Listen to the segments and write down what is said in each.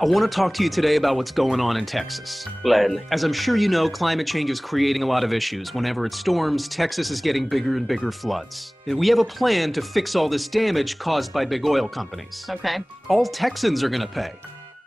I want to talk to you today about what's going on in Texas. Gladly. As I'm sure you know, climate change is creating a lot of issues. Whenever it storms, Texas is getting bigger and bigger floods. We have a plan to fix all this damage caused by big oil companies. Okay. All Texans are going to pay.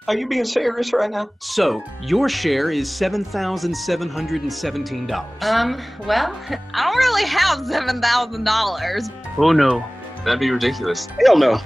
Are you being serious right now? So, your share is $7,717. Um, well, I don't really have seven thousand dollars. Oh no. That'd be ridiculous. Hell no.